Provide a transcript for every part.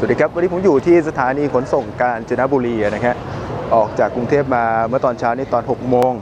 สวัสดีครับ วันนี้ผมอยู่ที่สถานีขนส่งกาญจนบุรีนะฮะออกจากกรุงเทพมาเมื่อตอนเช้านี่ตอน 6 โมง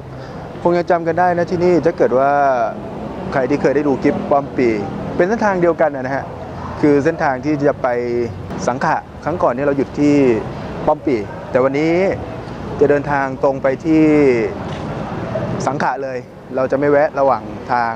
คงยังจำกันได้นะที่นี่ถ้าเกิดว่าใครที่เคยได้ดูคลิปป้อมปี เป็นเส้นทางเดียวกันนะฮะคือเส้นทางที่จะไปสังขะครั้งก่อนนี่เราหยุดที่ป้อมปี แต่วันนี้จะเดินทางตรงไปที่สังขะเลย เราจะไม่แวะระหว่างทาง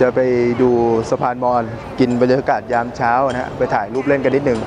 จะไปดูสะพานมอญกินบรรยากาศยามเช้านะฮะไปถ่ายรูปเล่นกันนิดหนึ่ง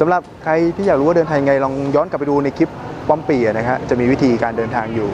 สำหรับใครที่อยากรู้ว่าเดินทางยังไงลองย้อนกลับไปดูในคลิปป้อมปีนะฮะจะมีวิธีการเดินทางอยู่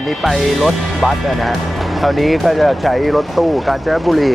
อนนี้ไปรถบัสนะฮะคราวนี้ก็จะใช้รถตู้กาญจนบุรี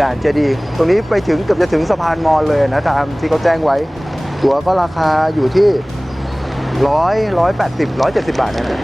ด่านเจดีย์ตรงนี้ไปถึงเกือบจะถึงสะพานมอญเลยนะตามที่เขาแจ้งไว้ ตั๋วก็ราคาอยู่ที่ร้อยร้อยแปดสิบร้อยเจ็ดสิบบาทนะฮะ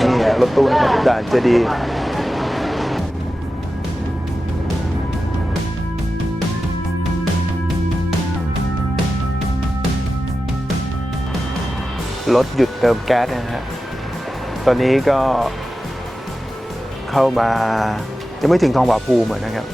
นี่รถตู้นะครับด่านเจดีย์รถหยุดเติมแก๊สนะฮะ ตอนนี้ก็เข้ามายังไม่ถึงทองผาภูมิอะนะครับ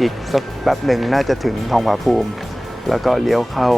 อีกสักแป๊บหนึ่งน่าจะถึงทองผาภูมิ แล้วก็เลี้ยวเข้า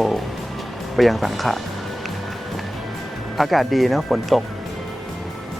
ไปยังสังขะอากาศดีนะฝนตก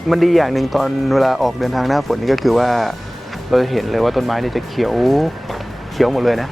มันดีอย่างหนึ่งตอนเวลาออกเดินทางหน้าฝนนี่ก็คือว่าเราจะเห็นเลยว่าต้นไม้เนี่ยจะเขียวเขียวหมดเลยนะ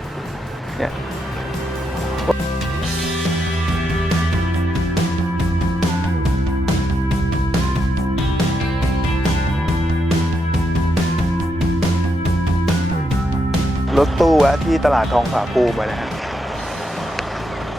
รถตู้แวะที่ตลาดทองผาปูมานะฮะ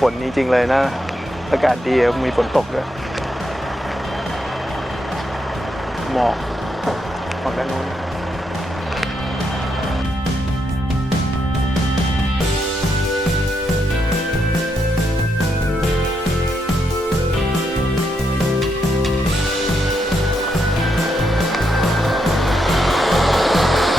ฝนจริงๆเลยนะ อากาศดีมีฝนตกด้วยหมอกฝั่งด้านนู้น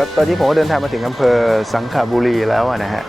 ครับตอนนี้ผมก็เดินทางมาถึงอำเภอสังขบุรีแล้วนะฮะ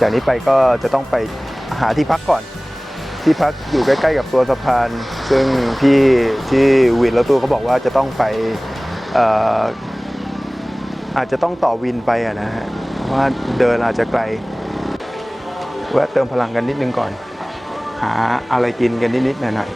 จากนี้ไปก็จะต้องไปหาที่พักก่อน ที่พักอยู่ใกล้ๆกับตัวสะพาน ซึ่งพี่ที่วินรถตู้เขาบอกว่าจะต้องไปเอ่อาจจะต้องต่อวินไปนะฮะว่าเดินอาจจะไกลแวะเติมพลังกันนิดนึงก่อน หาอะไรกินกันนิดๆหน่อย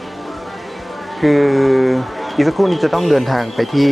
ๆคืออีกสักครู่นี้จะต้องเดินทางไปที่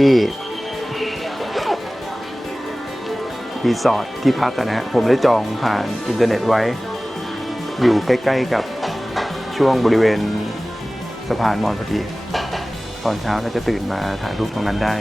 รีสอร์ทที่พักอะนะฮะผมได้จองผ่านอินเทอร์เน็ตไว้ อยู่ใกล้ ๆ กับช่วงบริเวณสะพานมอญพอดี ตอนเช้าน่าจะตื่นมาถ่ายรูปตรงนั้นได้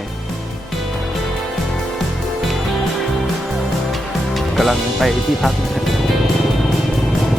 กำลังไปที่พักนะฮะ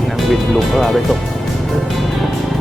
นั่งวินลุงก็พาไปส่ง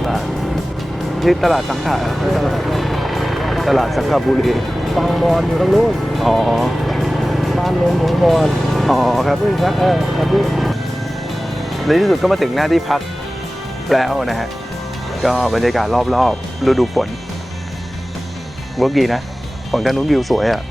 ตลาดที่ตลาดสังขะเหรอตลาดตลาดสังขบุรีบางบอนอยู่ตรงนู้นอ๋อบ้านลงหลวงบอนอ๋อครับนี่ครับเออครับนี่ในที่สุดก็มาถึงหน้าที่พักแล้วนะฮะ ก็บรรยากาศรอบๆฤดูฝนเวิร์กดีนะฝั่งด้านนู้นวิวสวยอะ่ะ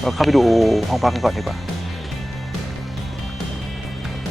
เราเข้าไปดูห้องพักกันก่อนดีกว่า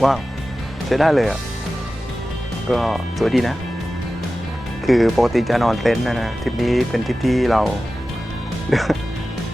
ว้าว ใช้ได้เลยอะ่ะ ก็สวยดีนะ คือปกติจะนอนเต็นท์นะนะทริปนี้เป็นทริปที่เรา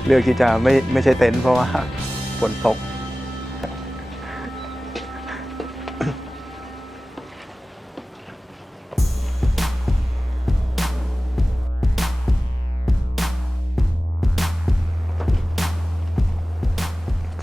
เลือกเลือกที่จะไม่ไม่ใช่เต็นท์เพราะว่าฝนตก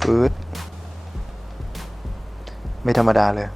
ฟืดไม่ธรรมดาเลย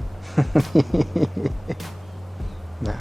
นะ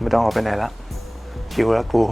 ไม่ต้องออกไปไหนละชิวแล้วกู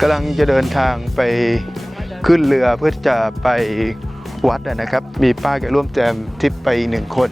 กำลังจะเดินทางไปขึ้นเรือเพื่อจะไปวัดนะครับ มีป้าแกร่วมแจมทริปไปหนึ่งคน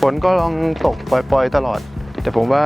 ฝนก็ลองตกปล่อยๆตลอด แต่ผมว่า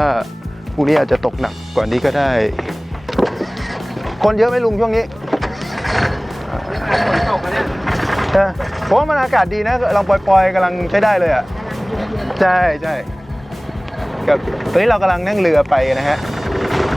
พรุ่งนี้อาจจะตกหนักกว่านี้ก็ได้ คนเยอะไหมลุงช่วงนี้เออผมว่ามันอากาศดีนะกำลังปล่อยๆกำลังใช้ได้เลยอะ ใช่ใช่ครับตอนนี้เรากำลังนั่งเรือไปนะฮะ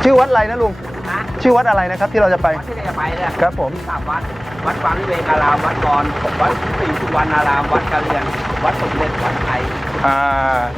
ชื่อวัดอะไรนะลุงฮะชื่อวัดอะไรนะครับที่เราจะไป วัดที่เราจะไปเนี่ยครับผม สามวัด วัดวังวิเวการามวัดกรวัดศรีสุวรรณาราม วัดกะเหรียงวัดสมเด็จวัดไทยอ่า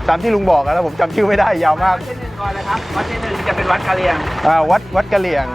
ตามที่ลุงบอกอะแล้วผมจำชื่อไม่ได้ยาวมาก วัดที่หนึ่งก่อนนะครับ วัดที่หนึ่งจะเป็นวัดกะเหรียง อ่าวัดวัดกะเหลี่ยง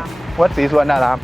วัดศรีสุวรรณาราม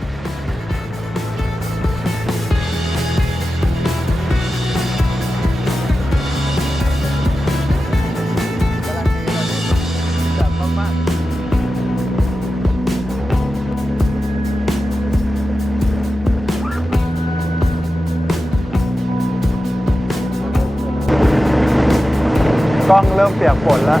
เริ่มเปียกฝนแล้ว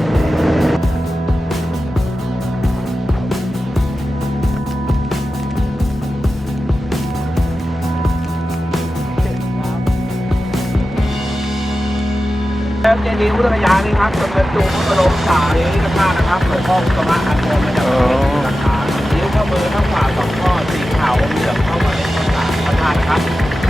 แล้วเจดีย์พุทธคยานี่ครับสมเด็จตูพระบรมสารีริกธาตุนะครับหลวงพ่อสมะอันโนมาจากประเทศศรีลังกานิ้วข้อมือข้างขวาสองข้อสีขาวอมเหลืองเข้ามาในข้อสามพระธาตุนะครับ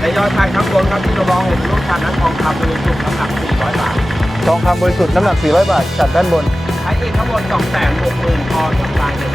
ในยอดชายข้างบนครับที่เรามองเห็นรูปชันนั้นทองคำบริสุทธิ์น้ำหนัก400บา ททองคำบริสุทธิ์น้ำหนัก 400 บาทจัดด้านบนใช้อีกทั้งหมด2 6 0 0 0 0พอสำหรับเลย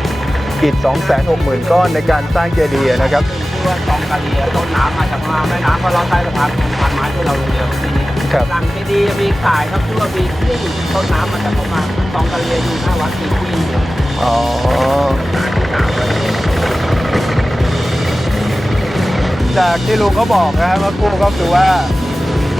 อิฐ260,000 ก้อนในการสร้างเจดีย์นะครับชื่อว่าตองกะเลียต้นน้ำมาจากมาแม่น้ำก็ลอดใต้สะพานพันไม้ที่เราลงเรือเมื่อกี้นี้ครับหลังที่ดีมีขายครับชื่อว่ามีที่ต้นน้ำมาจากประมาณตองกะเลียอยู่หน้าวัดมีที่อยู่อ๋อจากที่ลุงเขาบอกนะครับว่ากู้ก็คือว่า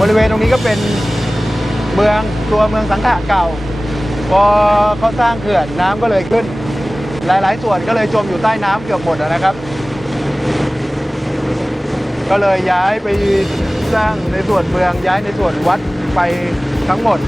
บริเวณตรงนี้ก็เป็น เมืองตัวเมืองสังขะเก่า พอเขาสร้างเขื่อนน้ำก็เลยขึ้น หลาย ๆ ส่วนก็เลยจมอยู่ใต้น้ำเกือบหมดนะครับ ก็เลยย้ายไปสร้างในส่วนเมืองย้ายในส่วนวัดไปทั้งหมด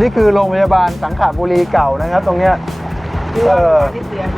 นี่คือโรงพยาบาลสังขบุรีเก่านะครับ ตรงเนี้ยชื่อว่าเออที่เตียน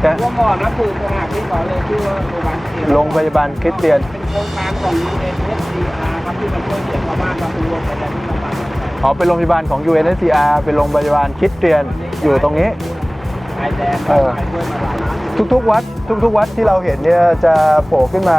แต่ว่าก่อนนะปลูกสถานที่ก่อนเลยชื่อว่าโรงพยาบาลเตียนโรงพยาบาลคริสเตียนเป็นโครงการของ UNHCR ครับที่ อ๋อเป็นโรงพยาบาลของ UNHCR เป็นโรงพยาบาลคิดเตียนอยู่ตรงนี้เออไปด้วยมาหลายล้านทุกๆวัดทุกๆวัดที่เราเห็นเนี่ยจะโผล่ขึ้นมา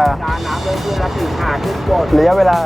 ระยะเวลา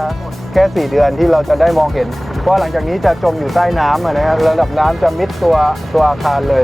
แค่ 4 เดือนที่เราจะได้มองเห็น เพราะหลังจากนี้จะจมอยู่ใต้น้ำอะนะฮะระดับน้ำจะมิดตัวตัวอาคารเลย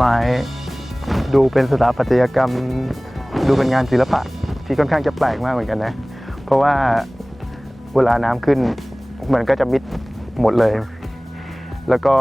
ไม้ ดูเป็นสถาปัตยกรรม ดูเป็นงานศิลปะ ที่ค่อนข้างจะแปลกมากเหมือนกันนะ เพราะว่าเวลาน้ำขึ้นมันก็จะมิดหมดเลย แล้วก็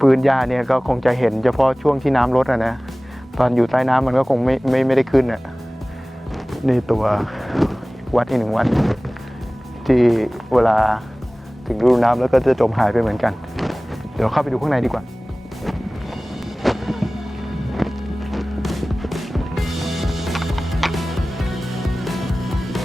พื้นหญ้าเนี่ยก็คงจะเห็นเฉพาะช่วงที่น้ำลดอะนะตอนอยู่ใต้น้ำมันก็คงไม่ไม่ไม่ได้ขึ้นอะนี่ตัววัดอีกหนึ่งวัดที่เวลาถึงฤดูน้ำแล้วก็จะจมหายไปเหมือนกัน เดี๋ยวเข้าไปดูข้างในดีกว่า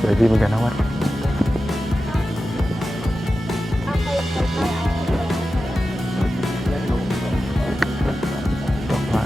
สวยดีเหมือนกันนะวัดดอกไม้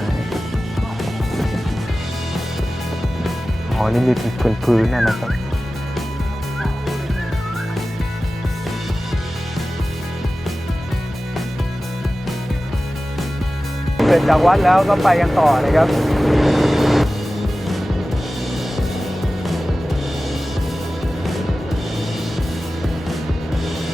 อ๋อนี่มีเป็นพื้นนๆนะนะครับเสร็จจากวัดแล้วก็ไปกันต่อนะครับ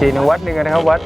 อีกหนึ่งวัดหนึ่งนะครับ วัด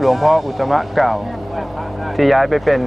หลวงพ่ออุตมะเก่า ที่ย้ายไปเป็น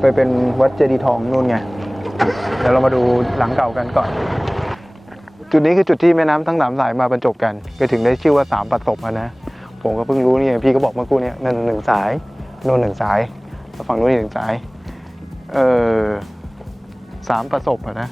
ไปเป็นวัดเจดีย์ทองนู่นไงเดี๋ยวเรามาดูหลังเก่ากันก่อน จุดนี้คือจุดที่แม่น้ำทั้งสามสายมาบรรจบกันก็ถึงได้ชื่อว่าสามประสบนะผมก็เพิ่งรู้นี่พี่ก็บอกเมื่อกู้เนี้นั่นหนึ่งสายโน่นหนึ่งสายแล้วฝั่งนู้นอีกหนึ่งสายเออสามประสบอะนะ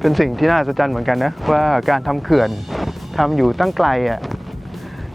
เป็นสิ่งที่น่าอัศจรรย์เหมือนกันนะ ว่าการทำเขื่อน ทำอยู่ตั้งไกลอะ่ะ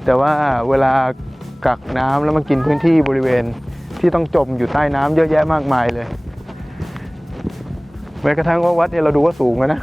แต่ว่าเวลากักน้ำแล้วมากินพื้นที่บริเวณที่ต้องจมอยู่ใต้น้ำเยอะแยะมากมายเลยแม้กระทั่งว่าวัดเนี่ยเราดูว่าสูงนะ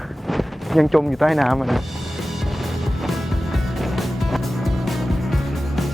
ยังจมอยู่ใต้น้ำอะนะ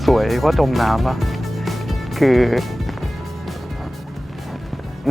สวยเพราะจมน้ำอะคือ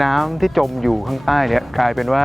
น้ำที่จมอยู่ข้างใต้เนี่ย กลายเป็นว่า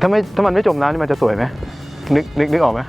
ถ้าไม่ถ้ามันไม่จมน้ำนี่มันจะสวยไหมนึกนึกนึกออกไหม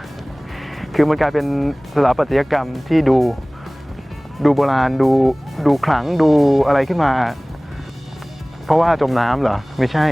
คือมันกลายเป็นสถาปัตยกรรมที่ดูดูโบราณดูดูขลังดูอะไรขึ้นมา เพราะว่าจมน้ำเหรอ ไม่ใช่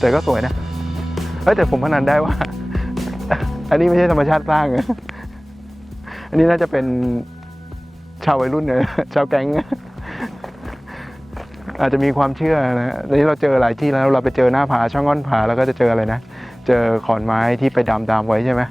แต่ก็สวยนะเอ้ยแต่ผมพนันได้ว่า อันนี้ไม่ใช่ธรรมชาติสร้าง อันนี้น่าจะเป็นชาววัยรุ่นเนี่ยชาวแก๊งอาจจะมีความเชื่อนะอันนี้เราเจอหลายที่แล้ว เราไปเจอหน้าผาช่องง่อนผาแล้วก็จะเจออะไรนะ เจอขอนไม้ที่ไปดามดามๆไว้ใช่ไหม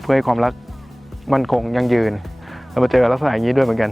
เพื่อให้ความรักมั่นคงยั่งยืนเรามาเจอลักษณะอย่างนี้ด้วยเหมือนกัน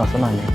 ลักษณะนี้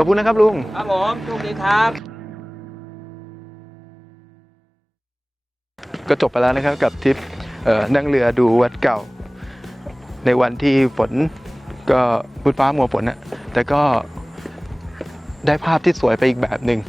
ขอบคุณนะครับลุง ครับผมโชคดีครับ ก็จบไปแล้วนะครับกับทริปเอ่อนั่งเรือดูวัดเก่า ในวันที่ฝนก็มืดฟ้ามัวฝนนะแต่ก็ได้ภาพที่สวยไปอีกแบบหนึ่ง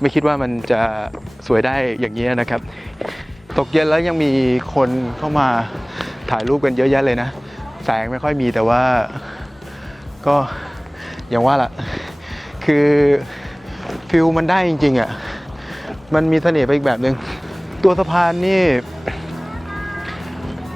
ไม่คิดว่ามันจะสวยได้อย่างนี้นะครับ ตกเย็นแล้วยังมีคนเข้ามาถ่ายรูปกันเยอะแยะเลยนะ แสงไม่ค่อยมีแต่ว่าก็อย่างว่าละ คือฟิลมันได้จริงๆอะ่ะ มันมีเสน่ห์ไปอีกแบบหนึ่งตัวสะพานนี่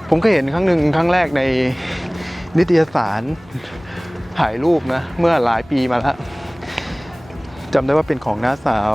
ผมก็เห็นครั้งหนึ่งครั้งแรกในนิตยสารถ่ายรูปนะ เมื่อหลายปีมาแล้วจำได้ว่าเป็นของน้าสาว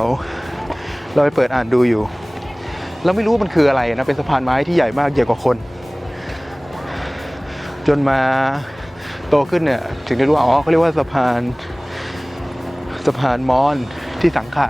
เราไปเปิดอ่านดูอยู่ เราไม่รู้ว่ามันคืออะไรนะ เป็นสะพานไม้ที่ใหญ่มากใหญ่กว่าคน จนมาโตขึ้นเนี่ย ถึงได้รู้ว่าอ๋อเขาเรียกว่าสะพานะพานมอนที่สังขะ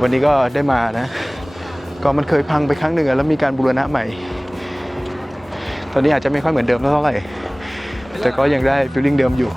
วันนี้ก็ได้มานะ ก็มันเคยพังไปครั้งหนึ่งแล้วมีการบูรณะใหม่ ตอนนี้อาจจะไม่ค่อยเหมือนเดิมเท่าไหร่ แต่ก็ยังได้ฟีลลิ่งเดิมอยู่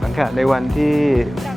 หลังจากในวันที่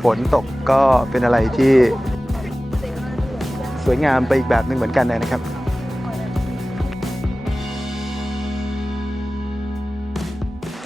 ฝนตกก็เป็นอะไรที่สวยงามไปอีกแบบหนึ่งเหมือนกันนะครับ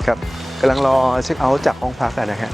ครับกำลังรอเช็คเอาท์จากห้องพักนนะฮะ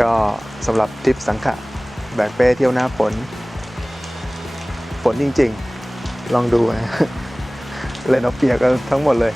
ก็สำหรับทริปสังขะแบกเป้เที่ยวหน้าฝนฝนจริงๆ ลองดูนะเล่นเอาเปียกกันทั้งหมดเลย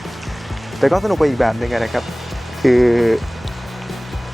แต่ก็สนุกไปอีกแบบหนึ่งนะครับ คือ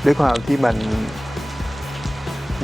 ด้วยความที่มัน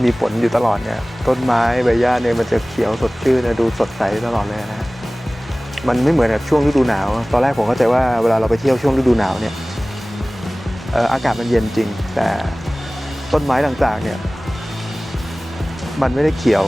มีฝนอยู่ตลอดเนี่ยต้นไม้ใบหญ้าเนี่ยมันจะเขียวสดชื่นนะดูสดใสตลอดเลยนะฮะมันไม่เหมือนกับช่วงฤดูหนาว ตอนแรกผมเข้าใจว่าเวลาเราไปเที่ยวช่วงฤดูหนาวเนี่ย อ่ออากาศมันเย็นจริง แต่ต้นไม้ต่างๆเนี่ยมันไม่ได้เขียว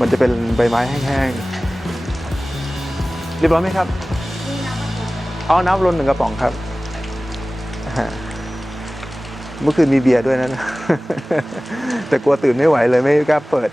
มันจะเป็นใบไม้แห้งๆเรียบร้อยไหมครับเอาน้ำร้นหนึ่งกระป๋องครับอ่าเมื่อคืนมีเบียร์ด้วยนะแต่กลัวตื่นไม่ไหวเลยไม่กล้าเปิด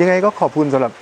ยังไงก็ขอบคุณสำหรับ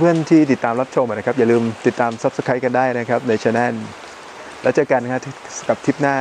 เพื่อนๆที่ติดตามรับชมนะครับ อย่าลืมติดตาม Subscribe กันได้นะครับในช anel แล้วเจอกันนะครับกับทริปหน้า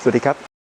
สวัสดีครับ